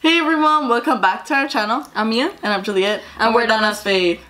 Hey everyone, welcome back to our channel. I'm Mia. And I'm Juliet. And we're Dana's Faith.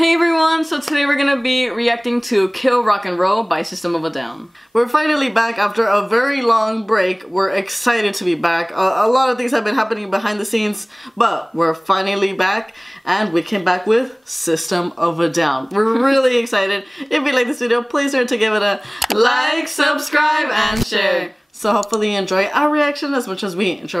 Hey everyone, so today we're gonna be reacting to Kill Rock and Roll by System of a Down. We're finally back after a very long break. We're excited to be back. A, a, lot of things have been happening behind the scenes, but we're finally back and we came back with System of a Down. We're really excited. If you like this video, please remember to give it a like, subscribe, and share. So hopefully you enjoy our reaction as much as we enjoy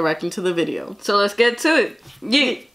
reacting to the video. So let's get to it. Yeah.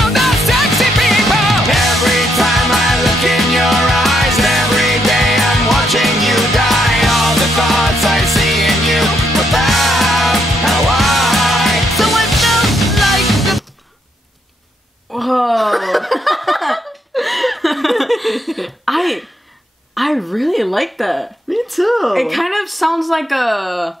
Like that. Me too. It kind of sounds like a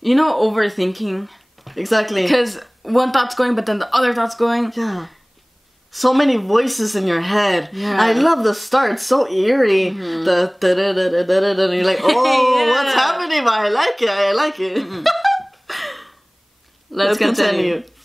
you know overthinking. Exactly. Because one thought's going, but then the other thought's going. Yeah. So many voices in your head. Yeah. I love the start. It's so eerie. Mm-hmm. The da da da da da da. And you're like, oh, yeah. what's happening? But I like it. I like it. Mm-hmm. Let's, Let's continue. continue.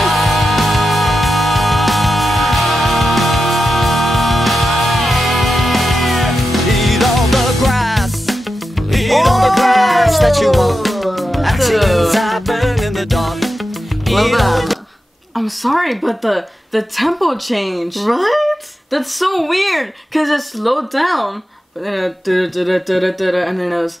I'm sorry, but the the tempo change. Right? That's so weird because it slowed down. But then and then it was.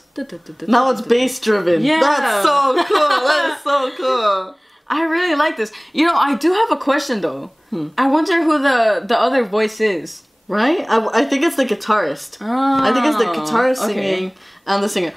Now it's bass driven. Yeah. That's so cool. That is so cool. I really like this. You know, I do have a question though. Hmm. I wonder who the the other voice is. Right? I, I think it's the guitarist. Oh, I think it's the oh, guitarist singing okay. and the singer.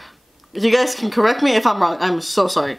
You guys can correct me if I'm wrong. I'm so sorry.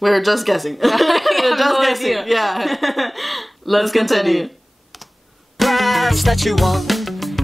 We were just guessing. we were just no guessing. Idea. Yeah. Let's continue. Grass that you want.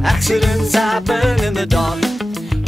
Accidents happen in the dark.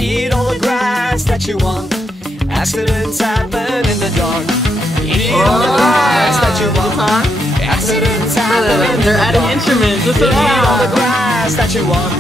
Eat all the grass that you want. Accidents happen in the dark. Eat oh, all the oh. grass that you want. Huh? Accidents happen in They're the adding dark. instruments. Eat all the grass that you want.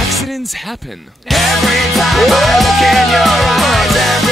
Accidents happen. Every time I look in your eyes,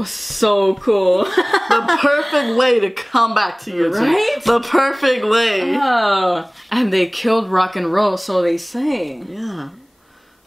was so cool. the perfect way to come back to you. Right? The perfect way. Oh. And they killed rock and roll, so they say. Yeah.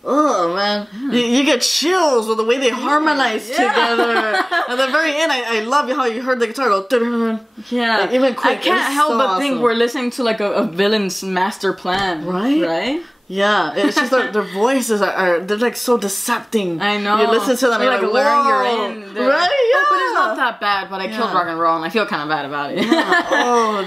Oh man, yeah. you, you, get chills with the way they harmonize yeah. together. At the very end, I, I love how you heard the guitar go. Yeah, like, even quick. I can't help so but awesome. think we're listening to like a, a villain's master plan. Right. Right. Yeah, it's just their, their voices are, are, they're like so decepting. I know. You listen to them, you're, like, like learn you're in. They're, right? Yeah. Oh, but it's not that bad. But I yeah. killed rock and roll, and I feel kind of bad about it. yeah. Oh,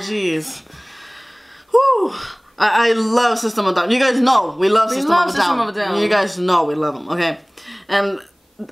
jeez. Whew. I, I love System of a Down. You guys know we love We System, love of, a System Down. of Down. You guys know we love them. Okay, and.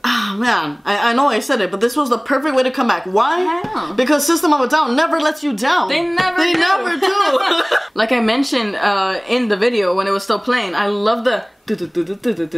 Ah man, I, I know I said it, but this was the perfect way to come back. Why? Because System of a Down never lets you down. They never They do. never do. Like I mentioned uh, in the video when it was still playing, I love the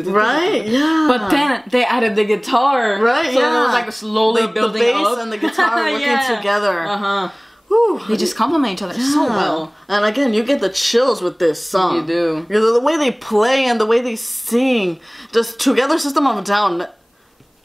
right? Yeah. But then they added the guitar, Right, So yeah. it was like slowly the, building the bass up. and the guitar working Yeah. together. Uh huh. Whew. They just complement each other so well. And again, you get the chills with this song. You do. The way they play and the way they sing, just together, System of a Down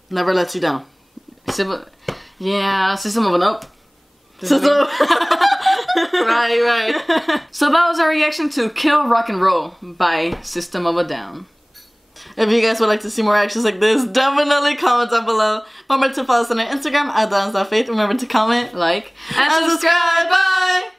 never lets you down. System, yeah, system of an up. System. right, right. So that was our reaction to "Kill Rock and Roll" by System of a Down. If you guys would like to see more actions like this, definitely comment down below. Remember to follow us on our Instagram at Dance.faith. Remember to comment Like and, and subscribe. Bye.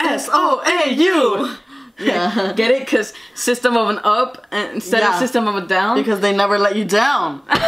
S O A U. Yeah. Get it? Cause System of an Up instead Yeah. of System of a Down. Because they never let you down. yeah,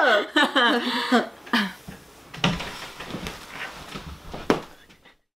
yeah, yeah.